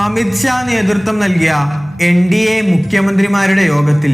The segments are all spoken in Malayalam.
അമിത്ഷാ നേതൃത്വം നൽകിയ എൻ ഡി എ മുഖ്യമന്ത്രിമാരുടെ യോഗത്തിൽ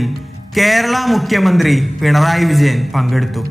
കേരള മുഖ്യമന്ത്രി പിണറായി വിജയൻ പങ്കെടുത്തു.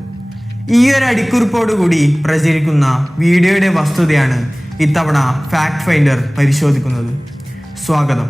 ഈ ഒരു അടിക്കുറിപ്പോടുകൂടി പ്രചരിക്കുന്ന വീഡിയോയുടെ വസ്തുതയാണ് ഇത്തവണ ഫാക്ട് ഫൈൻഡർ പരിശോധിക്കുന്നത്. സ്വാഗതം.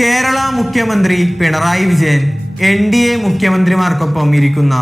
കേരള മുഖ്യമന്ത്രി Pinarayi Vijayan N D A മുഖ്യമന്ത്രിമാർക്കൊപ്പം ഇരിക്കുന്ന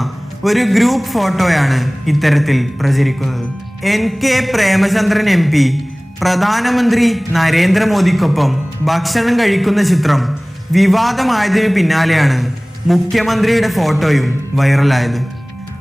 ഒരു ഗ്രൂപ്പ് ഫോട്ടോയാണ് ഇത്തരത്തിൽ പ്രചരിക്കുന്നത്. N K Premachandran M P പ്രധാനമന്ത്രി നരേന്ദ്രമോദിക്കൊപ്പം ഭക്ഷണം കഴിക്കുന്ന ചിത്രം വിവാദമായതിനു പിന്നാലെയാണ് മുഖ്യമന്ത്രിയുടെ ഫോട്ടോയും വൈറലായത്.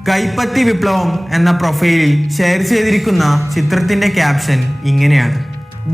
കൈപ്പത്തി വിപ്ലവം എന്ന പ്രൊഫൈലിൽ ഷെയർ ചെയ്തിരിക്കുന്ന ചിത്രത്തിന്റെ ക്യാപ്ഷൻ ഇങ്ങനെയാണ്.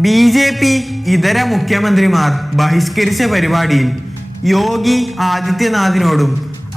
ബി ജെ പി ഇതര മുഖ്യമന്ത്രിമാർ ബഹിഷ്കരിച്ച പരിപാടിയിൽ യോഗി ആദിത്യനാഥിനോടും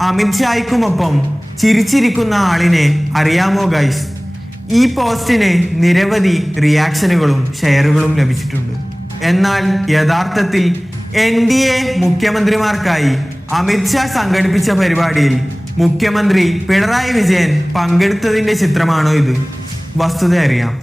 അമിത്ഷായ്ക്കുമൊപ്പം ചിരിച്ചിരിക്കുന്ന ആളിനെ അറിയാമോ ഗൈസ്? ഈ പോസ്റ്റിന് നിരവധി റിയാക്ഷനുകളും ഷെയറുകളും ലഭിച്ചിട്ടുണ്ട്. എന്നാൽ യഥാർത്ഥത്തിൽ എൻ ഡി എ മുഖ്യമന്ത്രിമാർക്കായി അമിത്ഷാ സംഘടിപ്പിച്ച പരിപാടിയിൽ മുഖ്യമന്ത്രി പിണറായി വിജയൻ പങ്കെടുത്തതിന്റെ ചിത്രമാണോ ഇത്? വസ്തുത അറിയാം.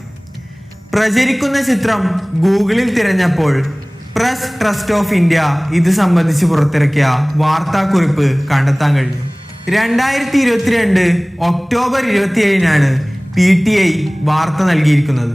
പ്രചരിക്കുന്ന ചിത്രം ഗൂഗിളിൽ തിരഞ്ഞപ്പോൾ പ്രസ് ട്രസ്റ്റ് ഓഫ് ഇന്ത്യ ഇത് സംബന്ധിച്ച് പുറത്തിറക്കിയ വാർത്താക്കുറിപ്പ് കണ്ടെത്താൻ കഴിഞ്ഞു. രണ്ടായിരത്തി ഇരുപത്തിരണ്ട് ഒക്ടോബർ ഇരുപത്തിയേഴിനാണ് പി ടി ഐ വാർത്ത നൽകിയിരിക്കുന്നത്.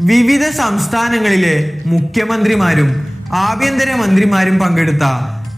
വിവിധ സംസ്ഥാനങ്ങളിലെ മുഖ്യമന്ത്രിമാരും ആഭ്യന്തര മന്ത്രിമാരും പങ്കെടുത്ത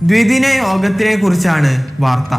ദ്വിദിന യോഗത്തിനെ കുറിച്ചാണ് വാർത്ത.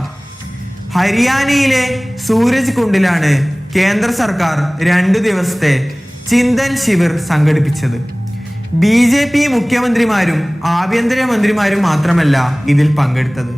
ഹരിയാനയിലെ സൂരജ് കുണ്ടിലാണ് കേന്ദ്ര സർക്കാർ രണ്ടു ദിവസത്തെ ചിന്തൻ ശിവിർ സംഘടിപ്പിച്ചത്. ബി ജെ പി മുഖ്യമന്ത്രിമാരും ആഭ്യന്തര മന്ത്രിമാരും മാത്രമല്ല ഇതിൽ പങ്കെടുത്തത്.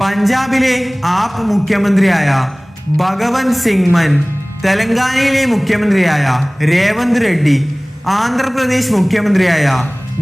പഞ്ചാബിലെ ആപ്പ് മുഖ്യമന്ത്രിയായ ഭഗവന്ത് സിംഗ് മൻ തെലങ്കാനയിലെ മുഖ്യമന്ത്രിയായ രേവന്ത് റെഡ്ഡി ആന്ധ്രാപ്രദേശ് മുഖ്യമന്ത്രിയായ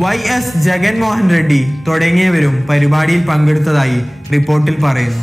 വൈ എസ് ജഗൻമോഹൻ റെഡ്ഡി തുടങ്ങിയവരും പരിപാടിയിൽ പങ്കെടുത്തതായി റിപ്പോർട്ടിൽ പറയുന്നു.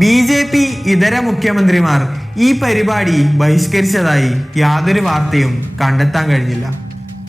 ബി ജെ പി ഇതര മുഖ്യമന്ത്രിമാർ ഈ പരിപാടി ബഹിഷ്കരിച്ചതായി യാതൊരു വാർത്തയും കണ്ടെത്താൻ കഴിഞ്ഞില്ല.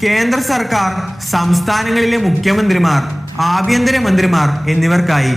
കേന്ദ്ര സർക്കാർ സംസ്ഥാനങ്ങളിലെ മുഖ്യമന്ത്രിമാർ ആഭ്യന്തര മന്ത്രിമാർ എന്നിവർക്കായി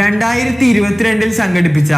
രണ്ടായിരത്തി ഇരുപത്തിരണ്ടിൽ സംഘടിപ്പിച്ച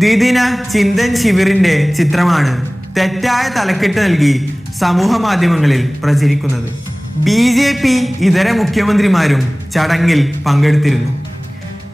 ദ്വിദിന ചിന്തൻ ശിവിറിന്റെ ചിത്രമാണ് തെറ്റായ തലക്കെട്ട് നൽകി സമൂഹ മാധ്യമങ്ങളിൽ പ്രചരിക്കുന്നത്. ബി ജെ പി ഇതര മുഖ്യമന്ത്രിമാരും ചടങ്ങിൽ പങ്കെടുത്തിരുന്നു.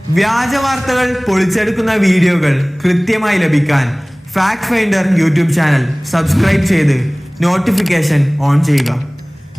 വ്യാജ വാർത്തകൾ പൊളിച്ചെടുക്കുന്ന വീഡിയോകൾ കൃത്യമായി ലഭിക്കാൻ fact finder YouTube channel subscribe ചെയ്ത് നോട്ടിഫിക്കേഷൻ ഓൺ ചെയ്യുക.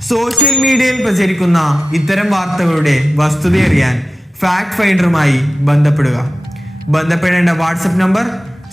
സോഷ്യൽ മീഡിയയിൽ പ്രചരിക്കുന്ന ഇത്തരം വാർത്തകളുടെ വസ്തുത അറിയാൻ ഫാക്ട് ഫൈൻഡറുമായി ബന്ധപ്പെടുക. ബന്ധപ്പെടേണ്ട WhatsApp number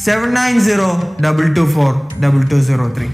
seven nine zero double two four double two zero three